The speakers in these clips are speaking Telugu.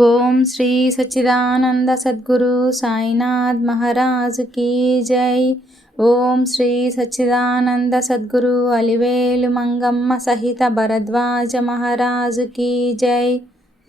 ఓం శ్రీ సచ్చిదానంద సద్గురు సాయినాథ్ మహారాజ్ కీ జై. ఓం శ్రీ సచ్చిదానంద సద్గురు అలివేలు మంగమ్మ సహిత భరద్వాజ మహారాజు కీ జై.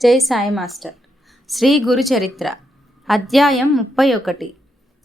జై సాయి మాస్టర్. శ్రీ గురు చరిత్ర. అధ్యాయం ముప్పై ఒకటి.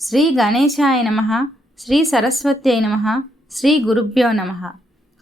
శ్రీ గణేశాయ నమ శ్రీ సరస్వతి నమ శ్రీ గురుభ్యో నమ.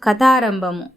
కథారంభము.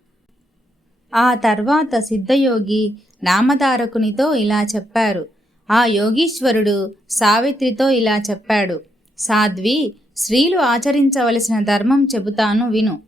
ఆ తర్వాత సిద్ధయోగి నామధారకునితో ఇలా చెప్పారు. ఆ యోగీశ్వరుడు సావిత్రితో ఇలా చెప్పాడు. సాధ్వి స్త్రీలు ఆచరించవలసిన ధర్మం చెబుతాను విను.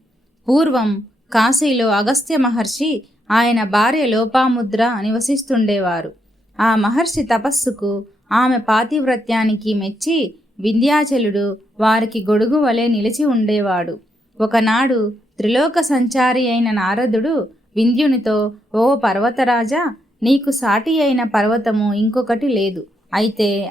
పూర్వం కాశీలో అగస్త్య మహర్షి ఆయన భార్య లోపాముద్ర నివసిస్తుండేవారు. ఆ మహర్షి తపస్సుకు ఆమె పాతివ్రత్యానికి మెచ్చి వింధ్యాచలుడు వారికి గొడుగు వలె నిలిచి ఉండేవాడు. ఒకనాడు త్రిలోక సంచారి అయిన నారదుడు వింధ్యునితో ఓ పర్వతరాజా నీకు సాటి అయిన పర్వతము ఇంకొకటి లేదు. అయితే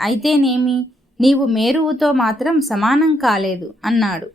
అయితేనేమి? నీవు మేరువుతో మాత్రం సమానం కాలేదు అన్నాడు.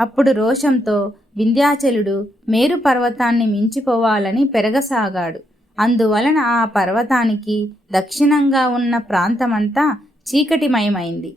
అప్పుడు రోషంతో వింధ్యాచలుడు మేరు పర్వతాన్ని మించిపోవాలని పెరగసాగాడు. అందువలన ఆ పర్వతానికి దక్షిణంగా ఉన్న ప్రాంతమంతా చీకటిమయమైంది.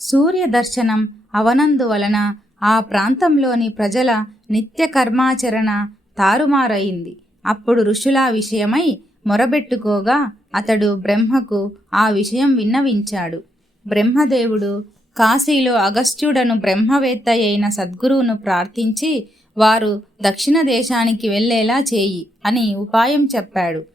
సూర్య దర్శనం అవనందువలన ఆ ప్రాంతంలోని ప్రజల నిత్య కర్మాచరణ తారుమారయింది అప్పుడు ఋషుల విషయమై మొరబెట్టుకోగా అతడు బ్రహ్మకు ఆ విషయం విన్నవించాడు. బ్రహ్మదేవుడు కాశీలో అగస్త్యుడను బ్రహ్మవేత్త అయిన సద్గురువును ప్రార్థించి వారు దక్షిణ దేశానికి వెళ్ళేలా చేయి అని ఉపాయం చెప్పాడు.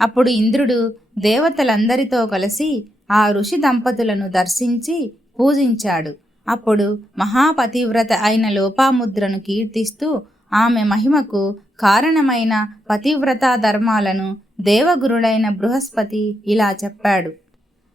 అప్పుడు ఇంద్రుడు దేవతలందరితో కలిసి ఆ ఋషి దంపతులను దర్శించి పూజించాడు. అప్పుడు మహాపతివ్రత అయిన లోపాముద్రను కీర్తిస్తూ ఆమె మహిమకు కారణమైన పతివ్రతా ధర్మాలను దేవగురుడైన బృహస్పతి ఇలా చెప్పాడు.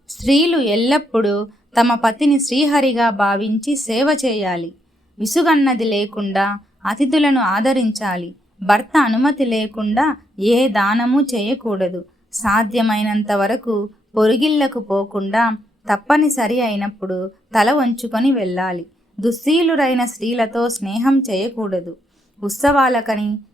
స్త్రీలు ఎల్లప్పుడూ తమ పతిని శ్రీహరిగా భావించి సేవ చేయాలి. విసుగన్నది లేకుండా అతిథులను ఆదరించాలి. భర్త అనుమతి లేకుండా ఏ దానము చేయకూడదు. సాధ్యమైనంత వరకు పొరుగిళ్ళకు పోకుండా తప్పనిసరి అయినప్పుడు తల వంచుకొని వెళ్ళాలి. దుశ్శీలురైన స్త్రీలతో స్నేహం చేయకూడదు. ఉత్సవాలకని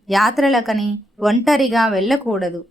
యాత్రలకని ఒంటరిగా వెళ్ళకూడదు.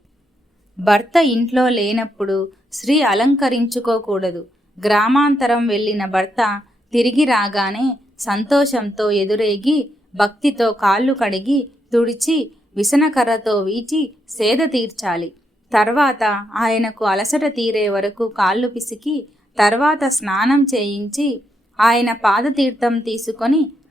భర్త ఇంట్లో లేనప్పుడు స్త్రీ అలంకరించుకోకూడదు. గ్రామాంతరం వెళ్ళిన భర్త తిరిగి రాగానే సంతోషంతో ఎదురేగి భక్తితో కాళ్ళు కడిగి తుడిచి విసనకర్రతో వీచి సేద తీర్చాలి. తర్వాత ఆయనకు అలసట తీరే వరకు కాళ్ళు పిసికి తర్వాత స్నానం చేయించి ఆయన పాదతీర్థం తీసుకొని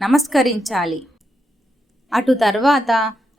నమస్కరించాలి. అటు తర్వాత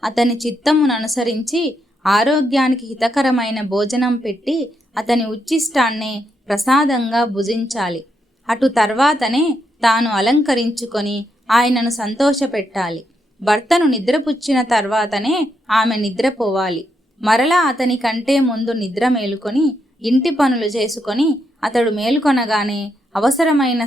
అతని చిత్తమును అనుసరించి ఆరోగ్యానికి హితకరమైన భోజనం పెట్టి అతని ఉచ్చిష్టాన్ని ప్రసాదంగా భుజించాలి. అటు తర్వాతనే తాను అలంకరించుకొని ఆయనను సంతోషపెట్టాలి. భర్తను నిద్రపుచ్చిన తర్వాతనే ఆమె నిద్రపోవాలి. మరలా అతని కంటే ముందు నిద్ర మేలుకొని ఇంటి పనులు చేసుకొని అతడు మేలుకొనగానే అవసరమైన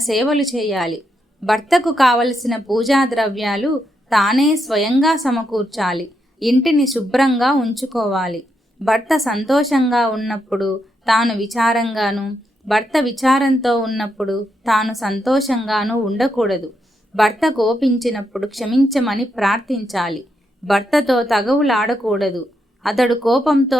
సేవలు చేయాలి. భర్తకు కావలసిన పూజా ద్రవ్యాలు తానే స్వయంగా సమకూర్చాలి. ఇంటిని శుభ్రంగా ఉంచుకోవాలి. భర్త సంతోషంగా ఉన్నప్పుడు తాను విచారంగాను భర్త విచారంతో ఉన్నప్పుడు తాను సంతోషంగాను ఉండకూడదు. భర్త కోపించినప్పుడు క్షమించమని ప్రార్థించాలి. భర్తతో తగవులాడకూడదు. అతడు కోపంతో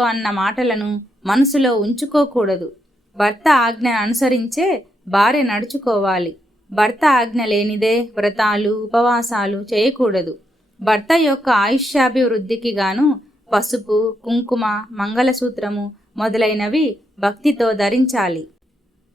అన్న మాటలను మనసులో ఉంచుకోకూడదు. భర్త ఆజ్ఞ అనుసరించే భార్య నడుచుకోవాలి. భర్త ఆజ్ఞ లేనిదే వ్రతాలు ఉపవాసాలు చేయకూడదు. భర్త యొక్క ఆయుష్యాభివృద్ధికి గాను పసుపు కుంకుమ మంగళసూత్రము మొదలైనవి భక్తితో ధరించాలి.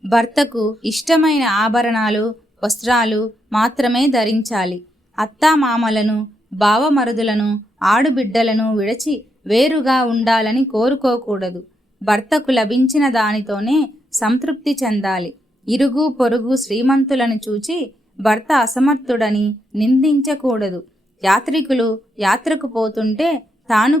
భర్తకు ఇష్టమైన ఆభరణాలు వస్త్రాలు మాత్రమే ధరించాలి. అత్తామామలను బావమరుదులను ఆడుబిడ్డలను విడచి వేరుగా ఉండాలని కోరుకోకూడదు. భర్తకు లభించిన దానితోనే సంతృప్తి చెందాలి. ఇరుగు పొరుగు శ్రీమంతులను చూచి భర్త అసమర్థుడని నిందించకూడదు. యాత్రికులు యాత్రకు పోతుంటే తాను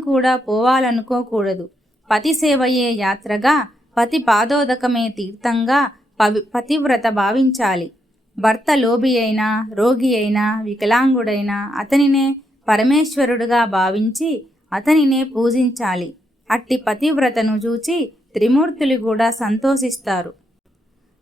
కూడా పోవాలనుకోకూడదు. పతి సేవయే యాత్రగా పతి పాదోదకమే తీర్థంగా పవి పతివ్రత భావించాలి. భర్త లోబి అయినా రోగి అయినా వికలాంగుడైనా అతనినే పరమేశ్వరుడుగా భావించి అతనినే పూజించాలి. అట్టి పతివ్రతను చూచి త్రిమూర్తులు కూడా సంతోషిస్తారు.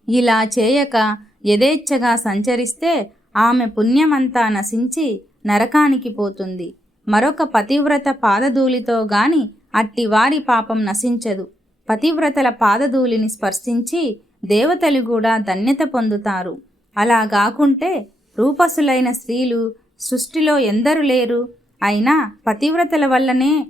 ఇలా చేయక యథేచ్ఛగా సంచరిస్తే ఆమె పుణ్యమంతా నశించి నరకానికి పోతుంది. మరొక పతివ్రత పాదధూలితో గాని అట్టి వారి పాపం నశించదు. పతివ్రతల పాదధూళిని స్పర్శించి దేవతలు కూడా ధన్యత పొందుతారు. అలా గాకుంటే రూపసులైన స్త్రీలు సృష్టిలో ఎందరు లేరు అయినా పతివ్రతల వల్లనే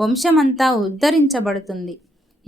వంశమంతా ఉద్ధరించబడుతుంది.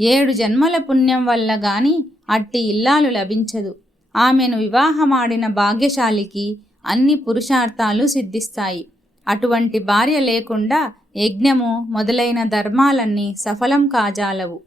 ఏడు జన్మల పుణ్యం వల్ల గాని అట్టి ఇల్లాలు లభించదు. ఆమెను వివాహమాడిన భాగ్యశాలికి అన్ని పురుషార్థాలు సిద్ధిస్తాయి. అటువంటి భార్య లేకుండా యజ్ఞము మొదలైన ధర్మాలన్నీ సఫలం కాజాలవు.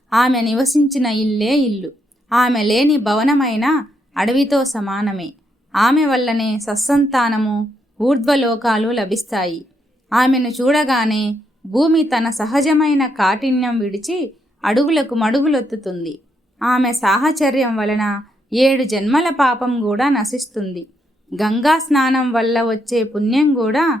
ఆమె నివసించిన ఇల్లే ఇల్లు. ఆమె లేని భవనమైన అడవితో సమానమే. ఆమె వల్లనే సత్సంతానము ఊర్ధ్వలోకాలు లభిస్తాయి. ఆమెను చూడగానే భూమి తన సహజమైన కాఠిన్యం విడిచి అడుగులకు మడుగులొత్తుతుంది. ఆమె సాహచర్యం వలన ఏడు జన్మల పాపం కూడా నశిస్తుంది. గంగా స్నానం వల్ల వచ్చే పుణ్యం కూడా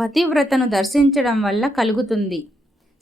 పతివ్రతను దర్శించడం వల్ల కలుగుతుంది.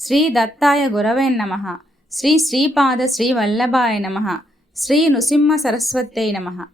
శ్రీ దత్తాయ గురవే నమ. శ్రీ శ్రీపాద శ్రీ వల్లభాయ నమ. శ్రీ నృసింహ సరస్వత్యై నమ.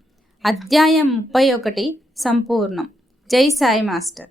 అధ్యాయం ముప్పై ఒకటి సంపూర్ణం. జై సాయి మాస్టర్.